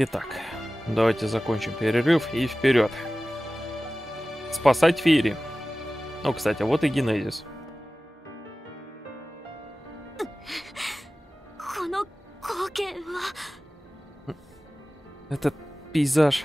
Итак, давайте закончим перерыв и вперед. Спасать Фири. Ну, кстати, вот и Генезис. Этот пейзаж.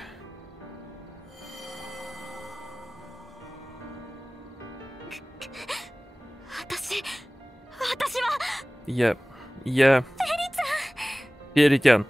Я... Я... Перетян.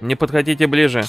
Не подходите ближе.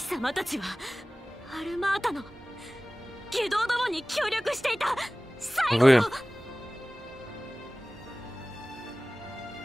Вы.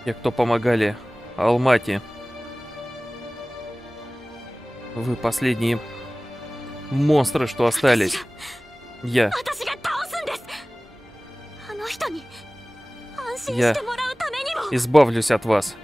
Те, кто помогали Алмате. Вы последние монстры, что остались. Я. Я избавлюсь от вас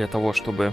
для того, чтобы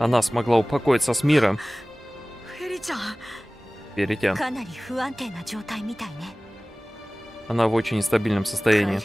она смогла упокоиться с миром. Перетя. Она в очень нестабильном состоянии.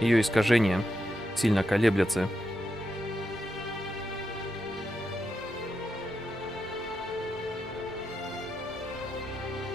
Ее искажения сильно колеблятся.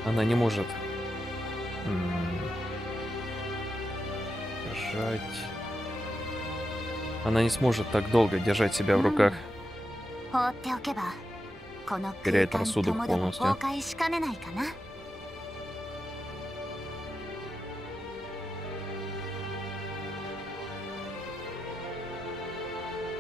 Она не может... М-м-м. Держать... Она не сможет так долго держать себя в руках. Теряет рассудок полностью.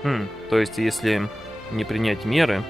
Хм, то есть если не принять меры,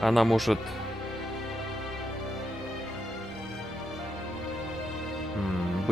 она может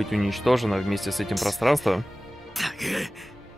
быть уничтожена вместе с этим пространством.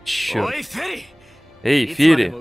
Черт. Эй, Ферри!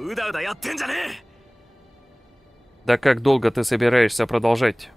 Да как долго ты собираешься продолжать?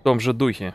В том же духе.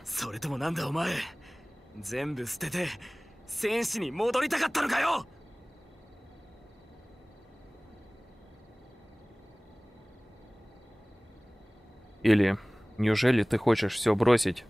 Или неужели ты хочешь все бросить?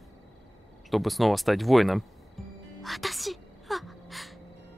чтобы снова стать воином.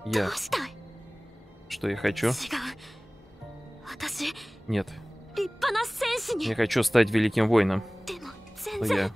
Я... Что я хочу? Нет. Я хочу стать великим воином. Но я...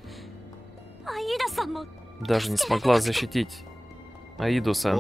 Даже не смогла защитить Аидуса.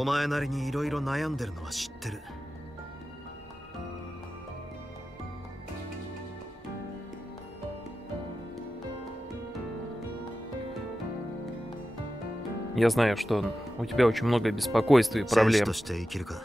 Я знаю, что у тебя очень много беспокойств и 戦士 проблем. として生きるか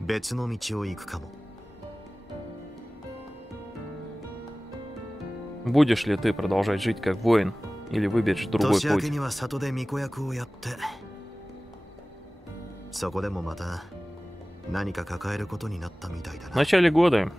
別の道を行くかも Будешь ли ты продолжать жить как воин, или выберешь другой 年明 путь? けには里で巫女役をやってそこでもまた何か抱えることになったみたいだ В な начале года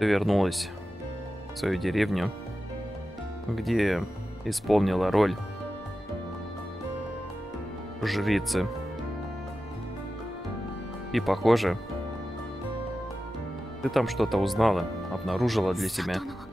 ты вернулась в свою деревню, где исполнила роль жрицы. И похоже, ты там что-то узнала, обнаружила для себя. 里の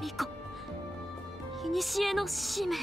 巫女古の使命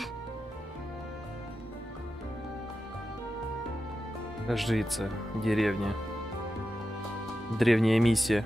Жрица, деревня. Древняя миссия.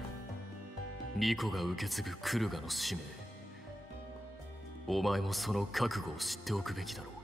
巫女が受け継ぐクルガの使命お前もその覚悟を知っておくべきだろう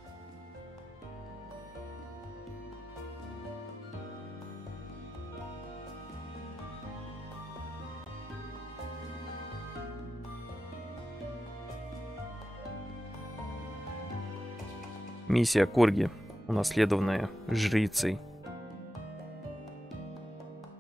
Миссия Корги, унаследованная жрицей.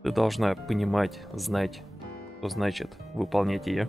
Ты должна понимать, знать, что значит выполнять ее.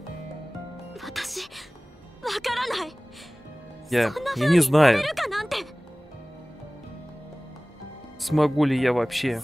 Я, я не знаю. Смогу ли я вообще?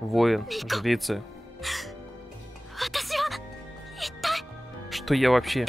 Воин, жрица. Что я вообще?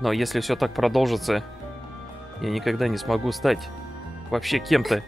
Но если все так продолжится, Я никогда не смогу стать вообще кем-то.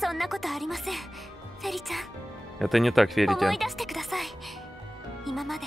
そんなことありませんフェリちゃん Это не так, 思 Феритян. い出してください今まで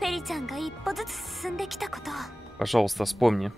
フェリちゃんが一歩ずつ進んできたことを Пожалуйста, вспомни,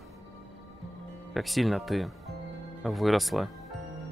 как сильно ты выросла,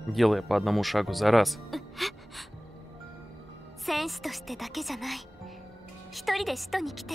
делая по одному шагу за раз. 戦士としてだけじゃない一人で首都に来て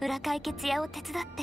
裏解決屋を手伝って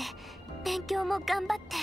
勉強も頑張って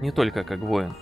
Не только как воин.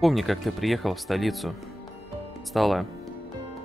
Помни, как ты приехала в столицу, стала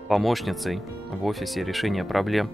помощницей в офисе решения проблем,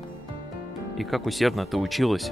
и как усердно ты училась.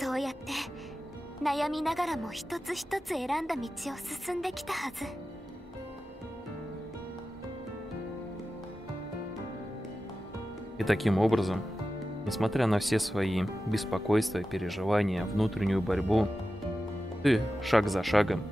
そうやって悩みながらも一つ一つ選んだ道を進んできたはず И таким образом, несмотря на все свои беспокойства, переживания, внутреннюю борьбу, ты шаг за шагом,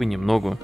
понемногу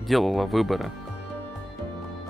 делала выборы,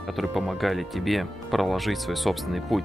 которые помогали тебе проложить свой собственный путь.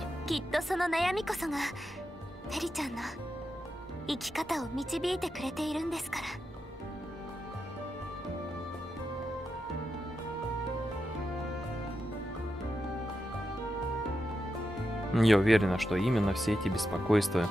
Я уверена, что именно все эти беспокойства,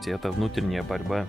вся эта внутренняя борьба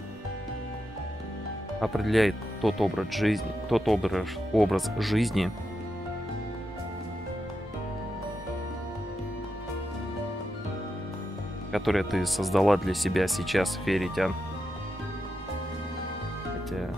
определяет тот образ жизни, тот образ, образ жизни, который ты создала для себя сейчас, Феритян. Хотя...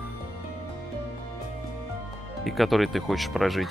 И который ты хочешь прожить.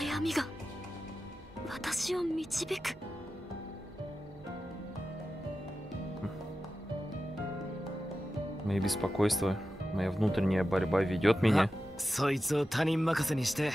Мои беспокойства, моя внутренняя борьба ведет меня. そいつを他人任せにして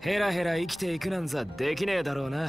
ヘラヘラ生きていくなんざできねえだろうな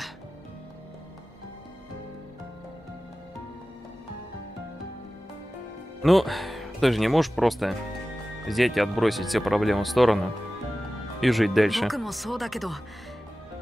Ну, ты же не можешь просто взять и отбросить все проблемы в сторону и жить дальше. 僕もそうだけど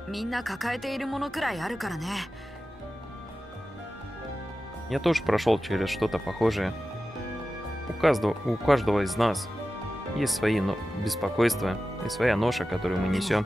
みんな抱えているものくらいあるからね Я тоже прошел через что-то похожее. У каждого, у каждого из нас есть свои но- беспокойства и своя ноша, которую мы несем.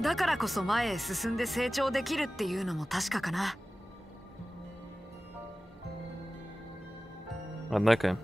だからこそ前へ進んで成長できるっていうのも確かかな Однако,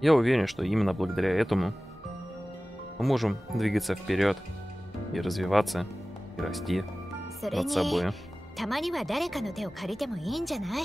я уверен, что именно благодаря этому мы можем двигаться вперед и развиваться, и расти それ над に собой. たまには誰かの手を借りてもいいんじゃない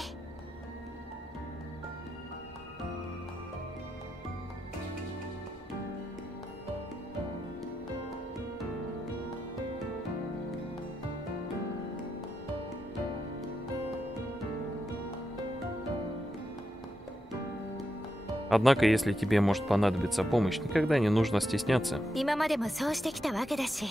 Однако, если тебе может понадобиться помощь, никогда не нужно стесняться. 今までもそうしてきたわけだし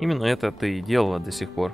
Именно это ты и делала до сих пор.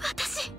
私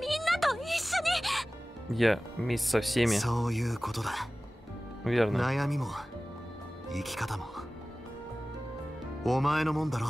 みんなと一緒に Я вместе со всеми, そういうことだ верно. 悩みも生き方もお前のもんだろ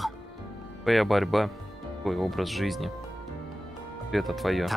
Твоя борьба, Твой образ жизни. Это твое.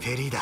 Ферида.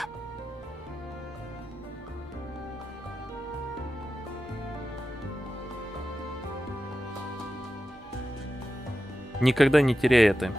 Никогда не теряй это.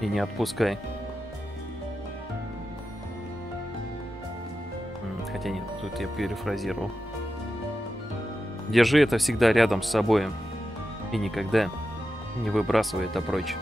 И не отпускай. Хотя нет, тут я перефразировал. Держи это всегда рядом с собой и никогда не выбрасывай это прочь.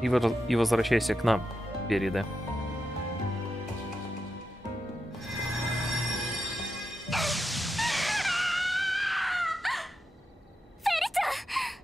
И, вор... и возвращайся к нам, Переда.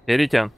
Перетян.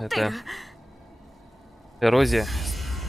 Это... Эрозия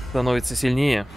становится сильнее.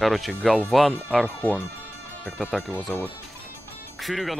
Короче, Галван Архон. Как-то так его зовут.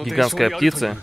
Гигантская птица.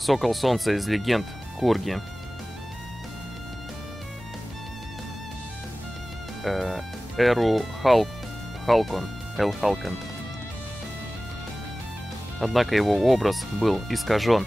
Сокол Солнца из легенд Курги. Э, Эру Хал... Халкон. Эл Халкон. Однако его образ был искажен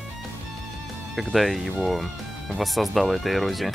когда его воссоздала эта эрозия.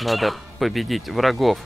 Надо победить врагов.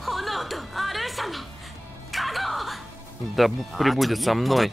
Да прибудет со мной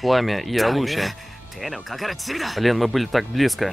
пламя и Алуча. Лен, мы были так близко.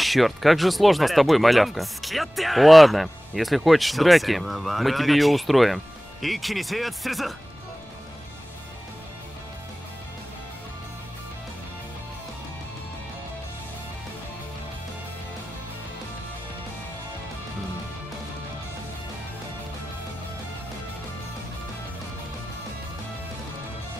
Черт, как же сложно с тобой, малявка. Ладно, если хочешь драки, мы тебе ее устроим.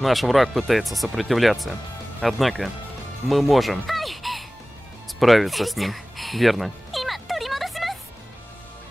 Наш враг пытается сопротивляться. Однако, мы можем справиться с ним. Верно.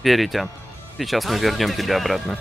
Перетян, сейчас мы вернем тебя обратно.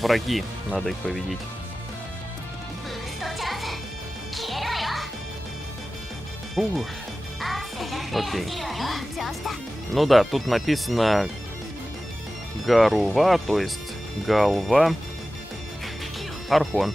Враги, надо их победить. Фу. Окей. Ну да, тут написано Гарува, то есть Галва, Архон.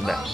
Да.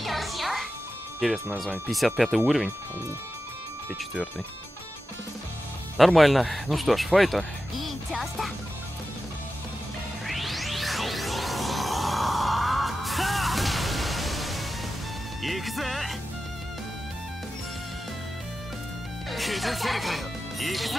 Интересное название. 55 уровень. И четвертый. Нормально. Ну что ж, файта. 崩せるかよ行くぜ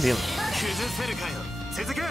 Блин, 崩せるかよ続けで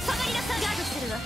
下がりなさいガードするわ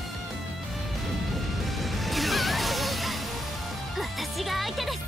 私が相手です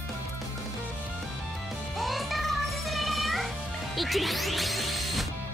行きます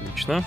отлично.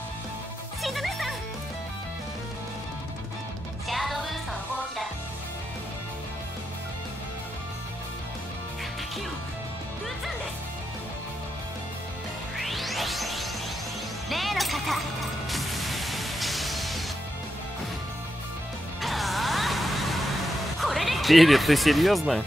Сири, ты серьезно?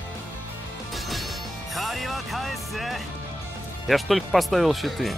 Я ж только поставил щиты.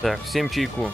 Так, всем чайку.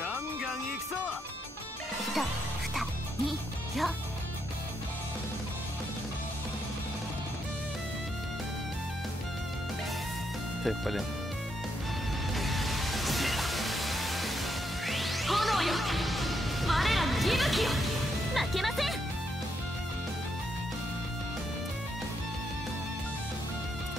ガンガン行くぞふたふたによ Так, блин. 炎よ我らの息吹よ負けません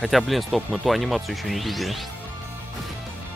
Хотя, блин, стоп, мы ту анимацию еще не видели.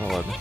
Ну ладно.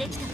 できたわ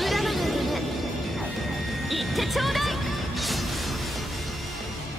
裏までね行ってちょうだい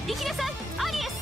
行きなさいアリエス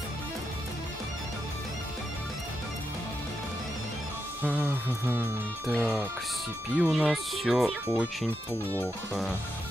Мгм. Так, CP у нас все очень плохо.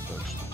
Так что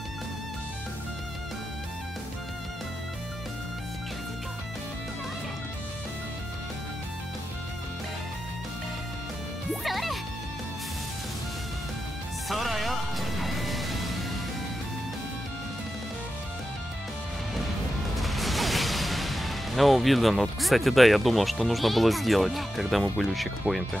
видно. Вот, кстати, да, я думал, что нужно было сделать, когда мы были у чекпоинта.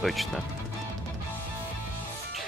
Точно.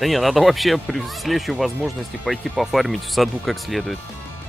Да не, надо вообще при следующей возможности пойти пофармить в саду как следует.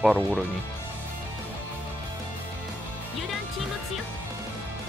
Пару уровней.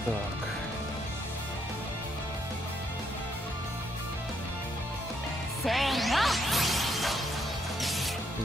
Так.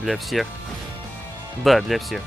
Для всех. Да, для всех.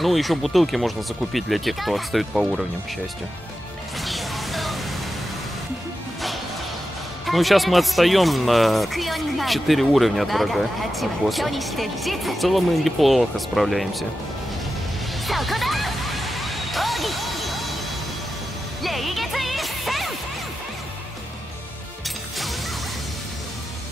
Ну, еще бутылки можно закупить для тех, кто отстает по уровням, к счастью. Ну, сейчас мы отстаем на 4 уровня от врага, от босса. В целом мы неплохо справляемся.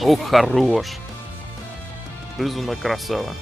О, хорош! Рызуна красава.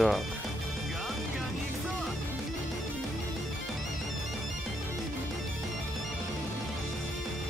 Так.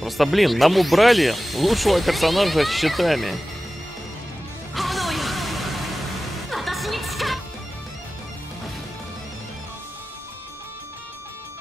Просто, блин, нам убрали лучшего персонажа с щитами.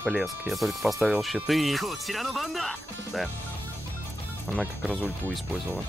Блеск. Я только поставил щиты и... Да. Она как раз ульту использовала.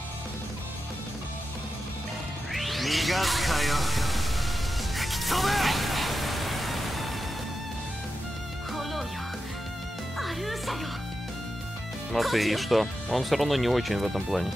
Молодцы, ну, и что? Он все равно не очень в этом плане.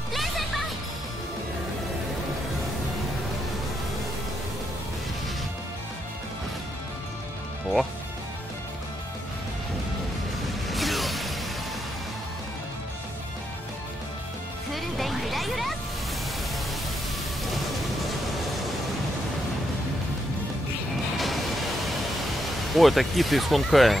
О, это Кит из Хонкая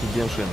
и Геншина.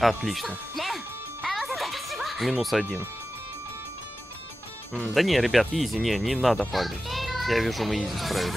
Отлично. Минус один. М да не, ребят, изи, не, не надо фармить. Я вижу, мы изи справились.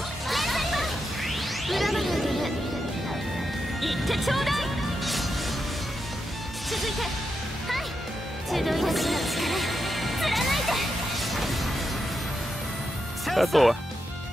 Готово.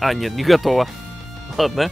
А, нет, не готово. Ладно.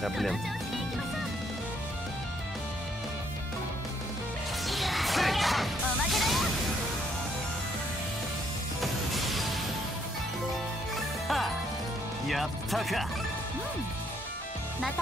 Да, блин.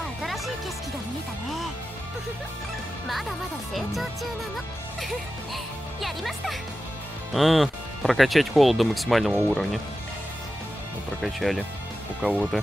たか また新しい景色が見えたねまだまだ成長中なのやりました А, прокачать холод до максимального уровня. Мы прокачали у кого-то.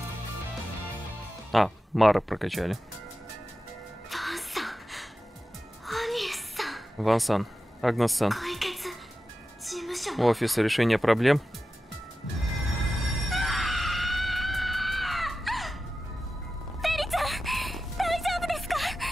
А, Мара прокачали. ファンさんアニエスさん Вансан, Агнес-сан. 解決事務所の Офис решения проблем.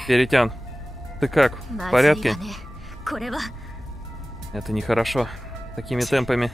Перетян, ты как? В порядке? Это нехорошо. Такими темпами.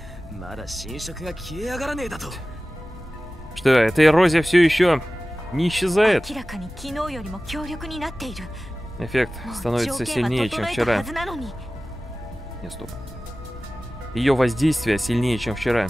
Что, эта эрозия все еще не исчезает? Эффект становится сильнее, чем вчера. Не, стоп. Ее воздействие сильнее, чем вчера.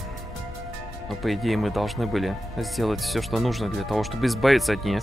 Но по идее мы должны были сделать все, что нужно для того, чтобы избавиться от нее.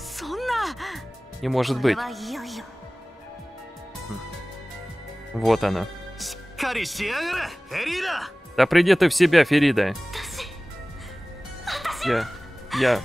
Не может быть. Вот она. Да приди ты в себя, Ферида. Я... Я...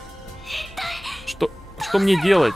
Что... Что мне делать?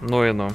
Ну и ну.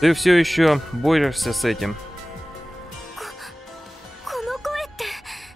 Ты все еще борешься с этим.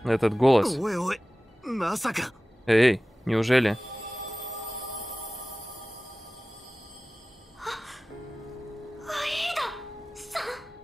Этот голос. Эй, неужели?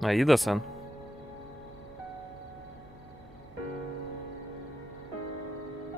Аида-сан.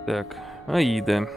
Так, Аида.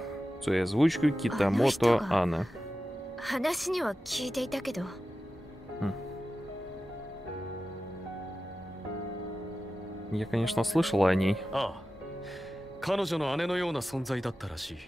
Свою озвучку Китамото что? Ана. 話には聞いていたけど Я, конечно, слышала о ней. ああ彼女の姉のような存在だったらしい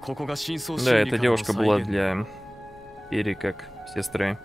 ここが真相 Да, эта девушка была для Ири как сестры.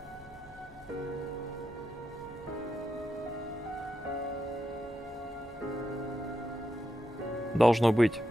Должно быть.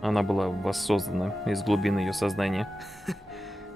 Она была воссоздана из глубин ее сознания.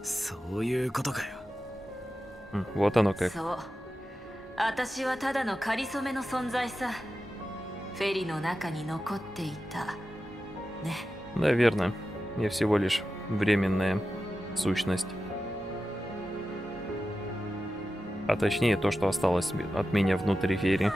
そういうことかよ М, Вот оно как. そう私はただの仮初めの存在さフェリの中に残っていたね Наверное. Я всего лишь временная сущность. А точнее то, что осталось от меня внутри феери.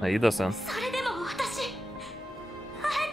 Аида-сан. それでも私あえ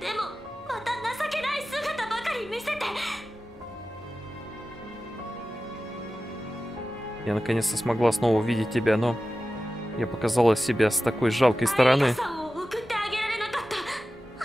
てでもまた情けない姿ばかり見せて Я наконец-то смогла снова увидеть тебя, но я показала себя с такой жалкой アイ стороны. ラさんを送ってあげられなかった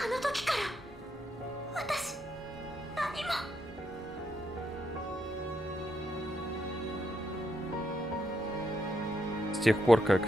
あの時から私何も С тех пор, как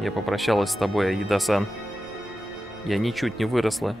я попрощалась с тобой, Аида-сан, я ничуть не выросла,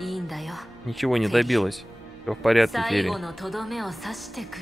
いいんだよ ничего не добилась. Все в порядке, 最 Фери. 後のとどめを刺してくれ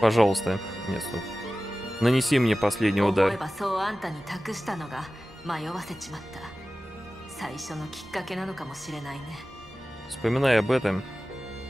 Пожалуйста, нет, стоп. Нанеси мне последний 思え удар. ばそうあんたに託したのが迷わせちまった最初のきっかけなのかもしれないね Вспоминая об этом,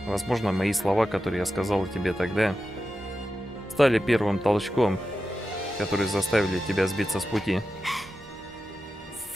возможно, мои слова, которые я сказал тебе тогда, стали первым толчком, которые заставили тебя сбиться с пути.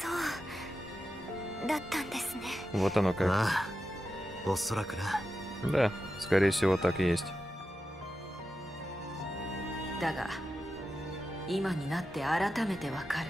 そうだったんですね Вот оно как. ああおそらくな Да, скорее всего, так и есть. だが今になって改めてわかる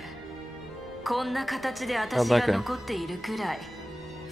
こんな形で私が Однако, 残っているくらいフェリが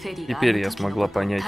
Теперь я смогла понять.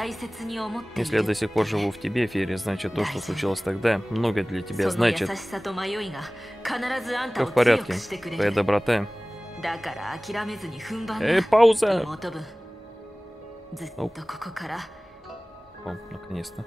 Если я до сих пор живу в тебе, Ферри, значит то, что случилось тогда, много для тебя значит. Все в порядке. Твоя доброта. Эй, пауза! О, наконец-то.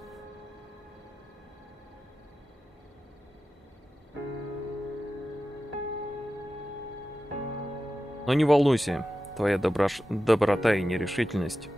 Но не волнуйся, твоя доброш... доброта и нерешительность.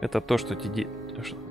Это то, что тебе...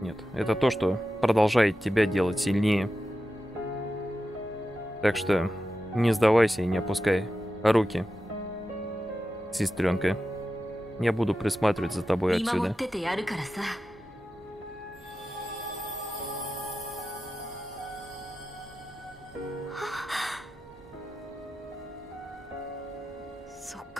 Нет, это то, что продолжает тебя делать сильнее. Так что не сдавайся и не опускай руки, сестренка. Я буду присматривать за тобой отсюда.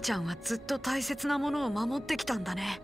フェリちゃんはずっと大切なものを守ってきたんだね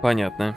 Понятно.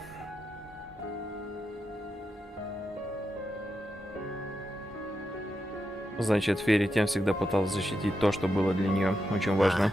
Значит, Ферри тем всегда пыталась защитить то, что было для нее очень важно.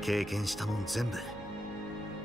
経験したもん全部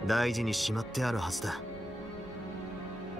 大事にしまってあるはずだ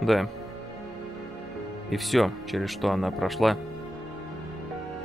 Да. И все, через что она прошла,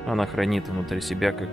она хранит внутри себя как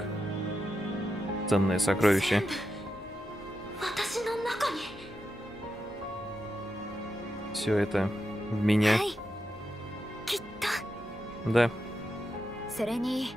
ценное сокровище. 私の中に Все это в меня. はいきっと Да, それに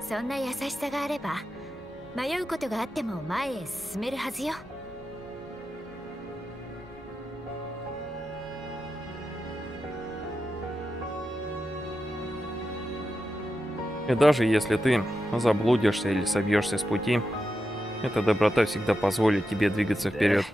そんな優しさがあれば迷うことがあっても前へ進めるはずよ и даже если ты заблудишься или собьешься с пути, эта доброта всегда позволит тебе двигаться вперед.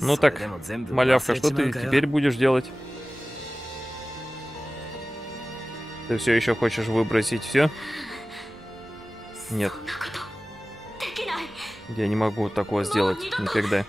Ну так, малявка, что ты теперь будешь делать? Ты все еще хочешь выбросить все? Нет. Я не могу такого сделать. Никогда.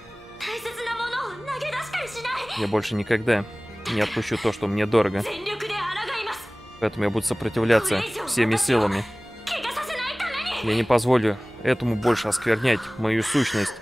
Я больше никогда не отпущу то, что мне дорого. Поэтому я буду сопротивляться всеми силами. Я не позволю этому больше осквернять мою сущность.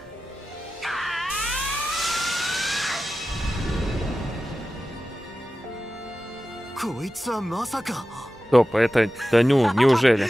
Топ, это... Да ну, неужели?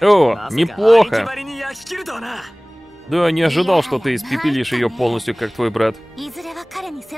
О, неплохо! Да, не ожидал, что ты испепелишь ее полностью, как твой брат.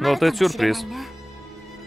Но это сюрприз.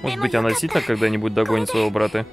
Может быть, она действительно когда-нибудь догонит своего брата.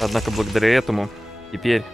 Однако благодаря этому, теперь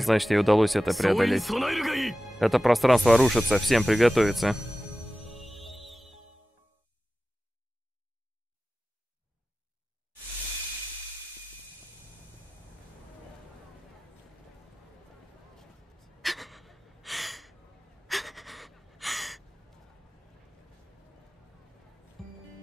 Значит, ей удалось это そういう преодолеть. 備えるがいい Это пространство рушится, всем приготовиться.「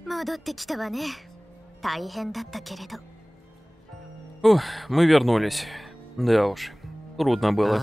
戻ってきたわね大変だったけれど Ух, мы вернулись. Да уж, трудно было.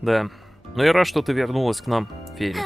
Да, ну но я рад, что ты вернулась к нам, Ферри.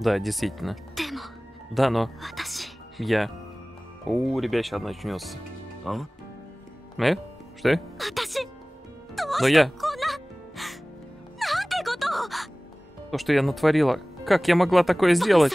Да, действительно. Да, но... Я. У, ребят, сейчас начнется. А? Э? Что? Но я... То, что я натворила. Как я могла такое сделать?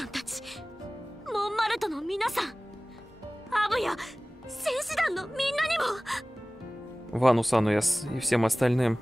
Вану Сану и всем остальным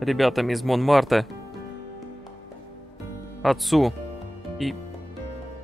ребятам из Монмарта, отцу и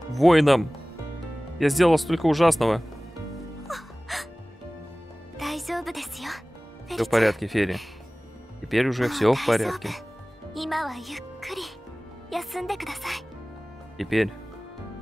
воинам. Я сделала столько ужасного. Все в порядке, Ферри. Теперь уже все в порядке. Теперь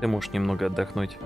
ты можешь немного отдохнуть.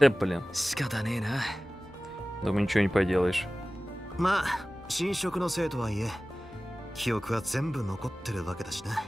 Да блин, 仕方ねえな думаю, ничего не поделаешь. まあ新職のせいとはいえ記憶は全部残ってるわけだしな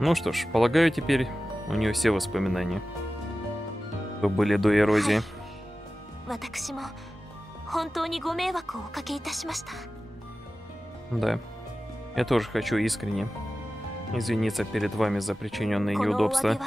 Ну что ж, полагаю, теперь у нее все воспоминания. Что были до эрозии. 私も本当にご迷惑をおかけいたしました Да. Я тоже хочу искренне извиниться перед вами за причиненные неудобства.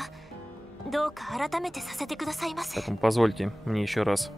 Поэтому позвольте мне еще раз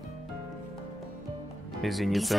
извиниться.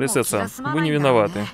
Рисетта, вы не виноваты.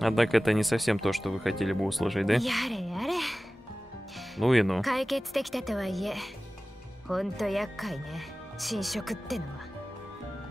Однако это не совсем то, что вы хотели бы услышать, да? Ну и ну.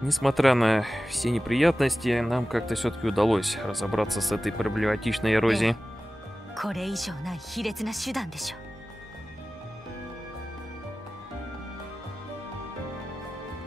Несмотря на все неприятности, нам как-то все-таки удалось разобраться с этой проблематичной эрозией.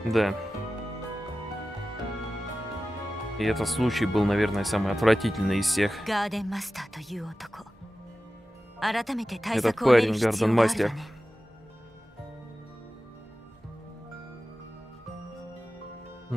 Да. И этот случай был, наверное, самый отвратительный из всех. Этот парень, Гарден Мастер,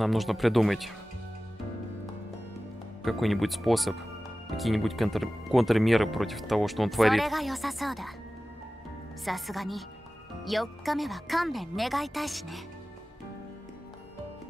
Нам нужно придумать какой-нибудь способ, какие-нибудь контр контрмеры против того, что он творит.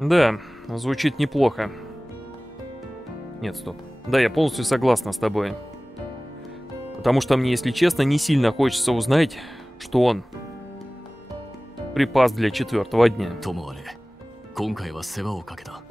Да, звучит неплохо. Нет, стоп. Да, я полностью согласна с тобой. Потому что мне, если честно, не сильно хочется узнать, что он припас для четвертого дня. 今回は世話をかけた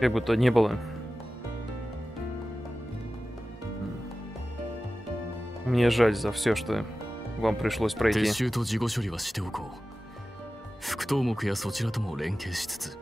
Как бы то ни было. Мне жаль за все, что вам пришлось пройти. 撤収と事後処理はしておこう副頭目やそちらとも連携しつつ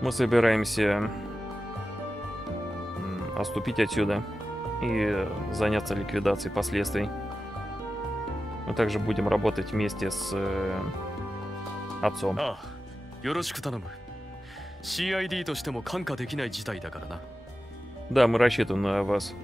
Мы собираемся м, отступить отсюда и заняться ликвидацией последствий. Мы также будем работать вместе с э, отцом. ああよろしく頼む CID としても看過できない事態だからな Да, мы рассчитываем на вас.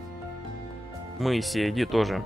Мы и CID тоже.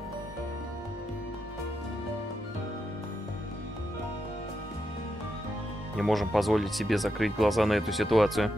Можем позволить себе закрыть глаза на эту ситуацию.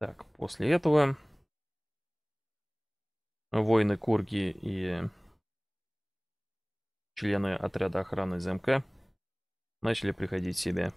Так, после этого воины Курги и члены отряда охраны ЗМК начали приходить в себя.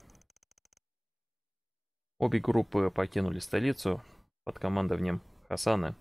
Обе группы покинули столицу под командованием Хасана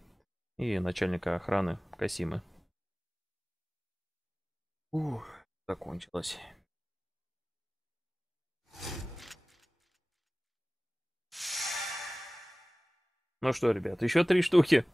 и начальника охраны Касимы. Ух, закончилось. Ну что, ребят, еще три штуки.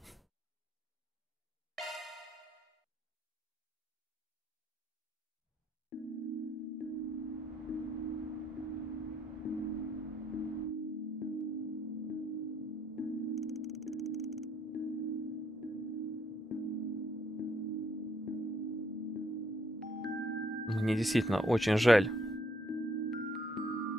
Действительно очень жаль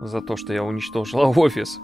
за то, что я уничтожила офис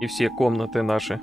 и все комнаты наши.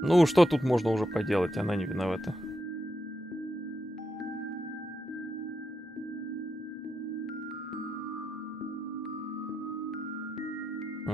Ну, что тут можно уже поделать, она не виновата.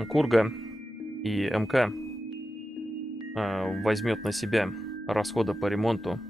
Курга и МК а, возьмет на себя расходы по ремонту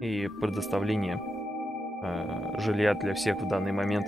и предоставление а, жилья для всех в данный момент.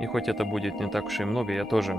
И хоть это будет не так уж и много, я тоже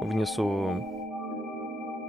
внесу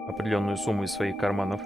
определенную сумму из своих карманов.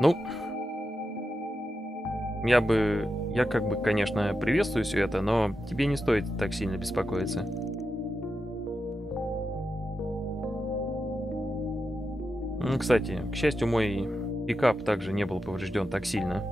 Ну, я бы, я как бы, конечно, приветствую все это, но тебе не стоит так сильно беспокоиться. Кстати, к счастью, мой пикап также не был поврежден так сильно.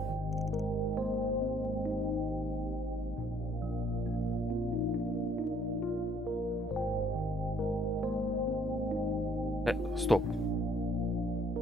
Э, стоп.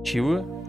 Чего?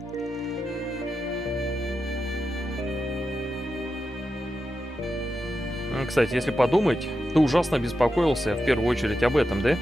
Кстати, если подумать, ты ужасно беспокоился в первую очередь об этом, да?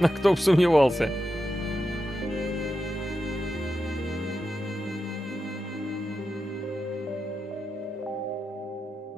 А кто бы сомневался?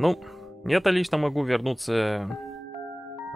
Ну, я-то лично могу вернуться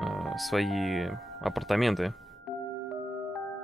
э, свои апартаменты.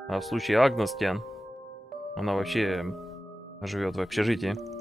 А в случае Агнестиан, она вообще живет в общежитии.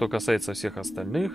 Что касается всех остальных,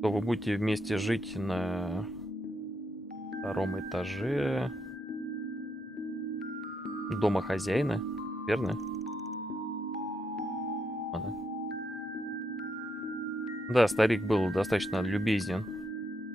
то вы будете вместе жить на втором этаже дома хозяина, верно? Ладно. Да, старик был достаточно любезен,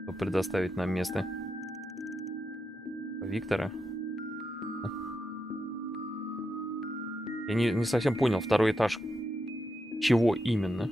чтобы предоставить нам место. Виктора. Я не, не совсем понял, второй этаж чего именно.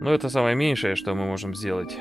Но это самое меньшее, что мы можем сделать.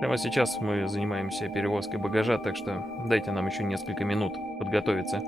Прямо сейчас мы занимаемся перевозкой багажа, так что дайте нам еще несколько минут подготовиться.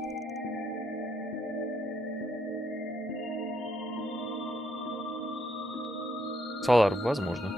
Салар, возможно.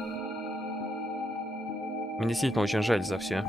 Мне действительно очень жаль за все.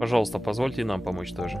Пожалуйста, позвольте нам помочь тоже.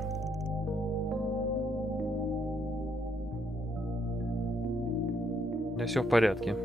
Да все в порядке.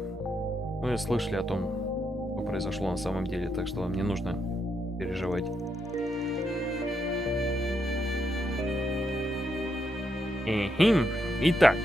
Мы слышали о том, что произошло на самом деле, так что вам не нужно переживать. Итак,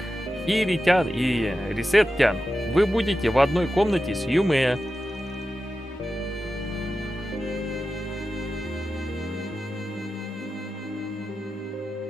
Хиритян и Ресеттян, вы будете в одной комнате с Юмея.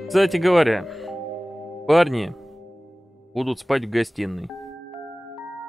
Кстати говоря, парни будут спать в гостиной.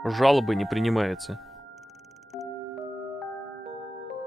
Жалобы не принимаются.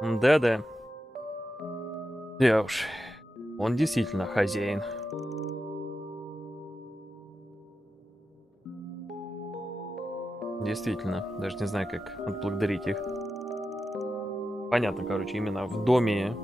Да-да. Я уж. Он действительно хозяин. Действительно, даже не знаю, как отблагодарить их. Понятно, короче, именно в доме,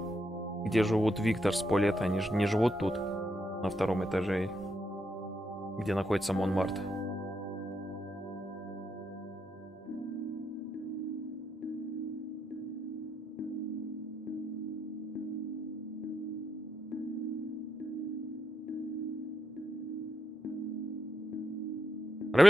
где живут Виктор с Полет, они же не живут тут на втором этаже, где находится Монмарт.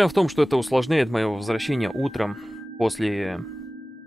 Проблема в том, что это усложняет мое возвращение утром после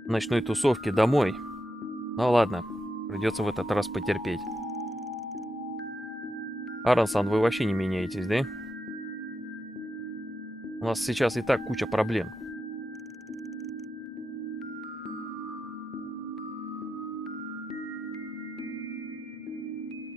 ночной тусовки домой. Ну ладно, придется в этот раз потерпеть. Арансан, вы вообще не меняетесь, да? У нас сейчас и так куча проблем.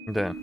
Да.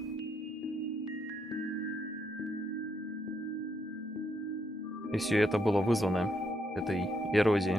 И все это было вызвано этой эрозией.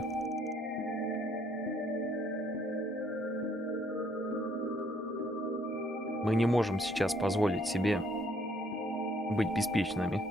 Мы не можем сейчас позволить себе быть беспечными.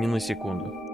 Ни на секунду.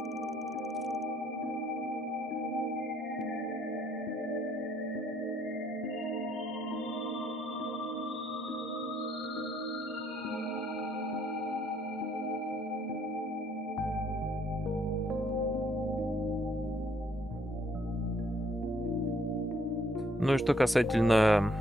Что касательно...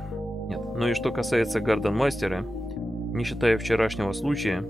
Нет, ну и что касается Гарден Мастера, не считая вчерашнего случая,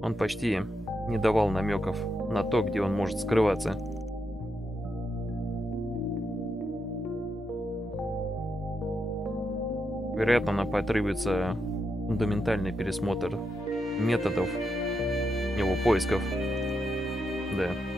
он почти не давал намеков на то, где он может скрываться. Вероятно, нам потребуется фундаментальный пересмотр методов его поисков. Да.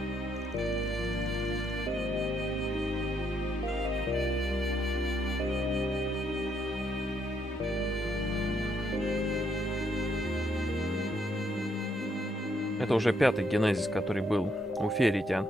Это уже пятый генезис, который был у Феритян.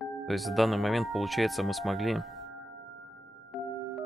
То есть в данный момент, получается, мы смогли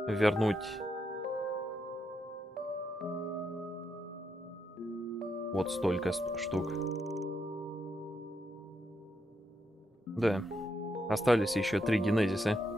вернуть вот столько штук. Да, остались еще три генезиса.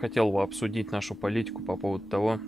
Я бы хотел обсудить нашу политику по поводу того,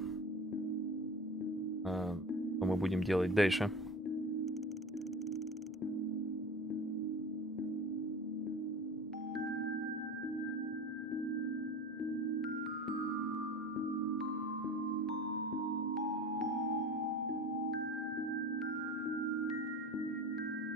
э, что мы будем делать дальше.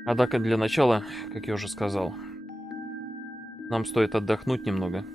Однако для начала, как я уже сказал, нам стоит отдохнуть немного.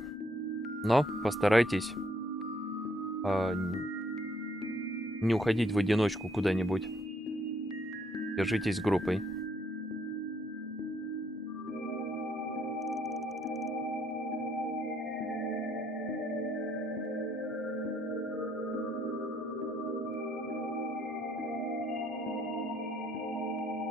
Но постарайтесь а, не уходить в одиночку куда-нибудь. Держитесь группой.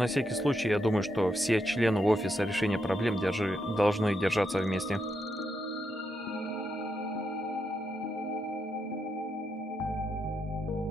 На всякий случай, я думаю, что все члены офиса решения проблем держи, должны держаться вместе.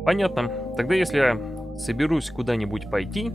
Понятно. Тогда если я соберусь куда-нибудь пойти,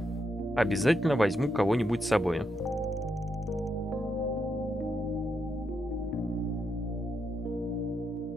обязательно возьму кого-нибудь с собой.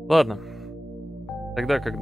Ладно. Тогда, как...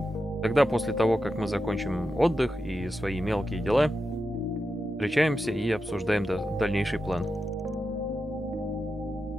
Тогда после того, как мы закончим отдых и свои мелкие дела, Встречаемся и обсуждаем дальнейший план.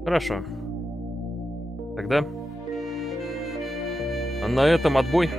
Хорошо. Тогда на этом отбой.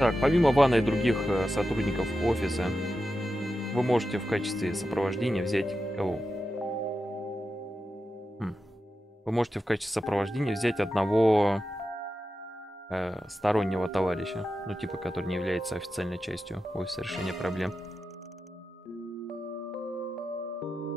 Так, помимо Вана и других э, сотрудников офиса, вы можете в качестве сопровождения взять кого? Можете в качестве сопровождения взять одного э, стороннего товарища, ну типа, который не является официальной частью офиса решения проблем.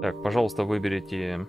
Так, пожалуйста, выберите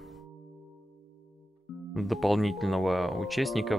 дополнительного участника,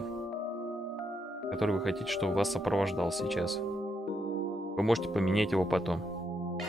который вы хотите, чтобы вас сопровождал сейчас. Вы можете поменять его потом.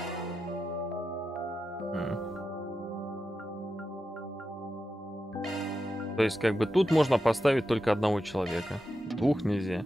То есть, как бы тут можно поставить только одного человека. Двух нельзя.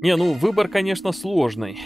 Не, ну выбор, конечно, сложный.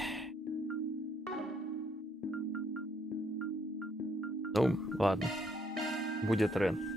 Ну, ладно. Будет Рен.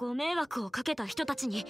ご迷惑をかけた人たちに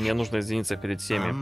мне нужно извиниться перед всеми,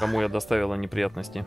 кому я доставила неприятности.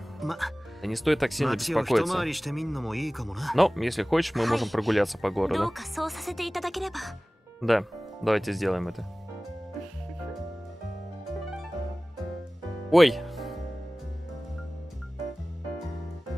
Не стоит так сильно беспокоиться. Но, если хочешь, мы можем прогуляться по городу. Да, давайте сделаем это. Ой!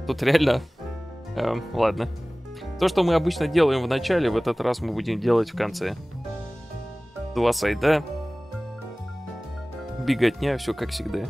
Тут реально... Эм, ладно. То, что мы обычно делаем в начале, в этот раз мы будем делать в конце. Два сайда. Беготня, все как всегда.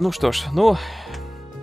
Ну что ж, ну,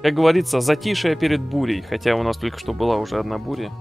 как говорится, затишье перед бурей. Хотя у нас только что была уже одна буря.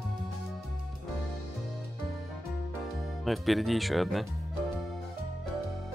А впереди еще одна.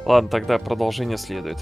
Ладно, тогда продолжение следует.